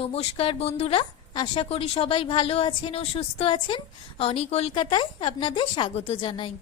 নমস্কার বন্ধুরা, আশা করি সবাই ভালো আছেন ও সুস্থ আছেন। অনি কলকাতায় আপনাদের স্বাগত জানাই।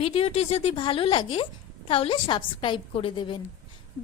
ভিডিওটি যদি ভালো লাগে, তাহলে সাবস্ক্রাইব করে দেবেন।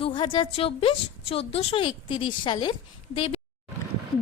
দু হাজার চব্বিশ চোদ্দোশো একতিরিশ সালের দেবী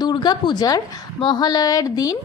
দুর্গাপূজার মহালয়ার দিন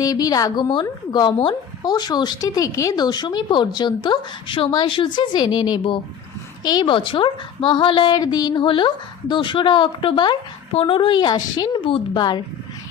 দেবীর আগমন, গমন ও ষষ্ঠী থেকে দশমী পর্যন্ত সময়সূচি জেনে নেব। এই বছর মহালয়ের দিন হল দোসরা অক্টোবর, পনেরোই আশ্বিন বুধবার।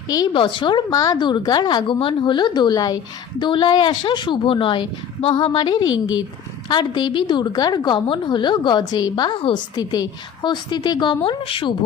এই বছর মা দুর্গার আগমন হলো দোলায়। দোলায় আসা শুভ নয়, মহামারীর ইঙ্গিত। আর দেবী দুর্গার গমন হলো গজে বা হস্তিতে। হস্তিতে গমন শুভ।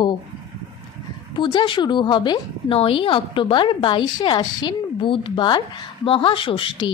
পূজা শুরু হবে নয়ই অক্টোবর, বাইশে আশ্বিন বুধবার মহাষষ্ঠী।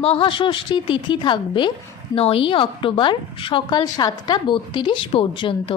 মহাষষ্ঠী তিথি থাকবে নয়ই অক্টোবর সকাল সাতটা বত্রিশ পর্যন্ত।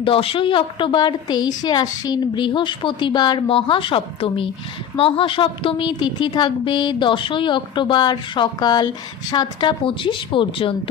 দশই অক্টোবর তেইশে আশ্বিন বৃহস্পতিবার মহাসপ্তমী। মহাসপ্তমী তিথি থাকবে দশই অক্টোবর সকাল সাতটা পঁচিশ পর্যন্ত।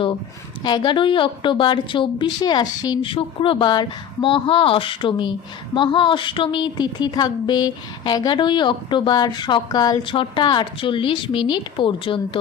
এগারোই অক্টোবর চব্বিশে আশ্বিন শুক্রবার মহা অষ্টমী। মহা অষ্টমী তিথি থাকবে এগারোই অক্টোবর সকাল ছটা আটচল্লিশ মিনিট পর্যন্ত।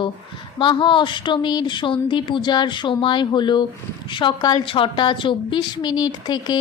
মহা অষ্টমীর সন্ধি পূজার সময় হল সকাল ছটা চব্বিশ মিনিট থেকে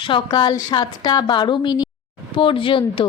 সকাল সাতটা বারো মিনিট পর্যন্ত।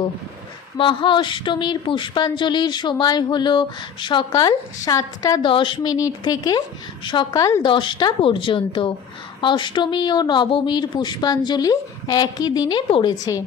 মহা অষ্টমীর পুষ্পাঞ্জলির সময় হল সকাল সাতটা দশ মিনিট থেকে সকাল দশটা পর্যন্ত। অষ্টমী ও নবমীর পুষ্পাঞ্জলি একই দিনে পড়েছে।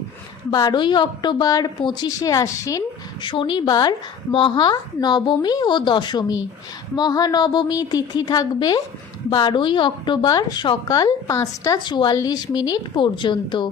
বারোই অক্টোবর পঁচিশে আশ্বিন শনিবার মহা নবমী ও দশমী। মহানবমী তিথি থাকবে বারোই অক্টোবর সকাল পাঁচটা চুয়াল্লিশ মিনিট পর্যন্ত।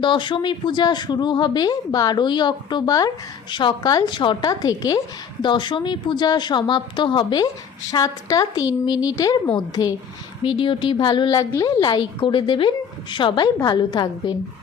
দশমী পূজা শুরু হবে বারোই অক্টোবর সকাল ছটা থেকে। দশমী পূজা সমাপ্ত হবে সাতটা তিন মিনিটের মধ্যে। ভিডিওটি ভালো লাগলে লাইক করে দেবেন। সবাই ভালো থাকবেন।